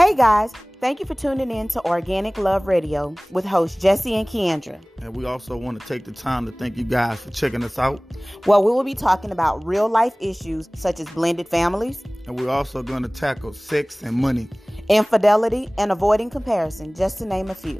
Hey guys, thank you for tuning in to Organic Love Radio with hosts Jesse and Kendra. And we also want to take the time to thank you guys for checking us out. Well, we will be talking about real life issues such as blended families, And we're also going to tackle sex and money. infidelity, and avoiding comparison, just to name a few.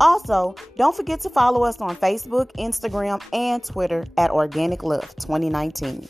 Also, don't forget to follow us on Facebook, Instagram, and Twitter at Organic Love 2019.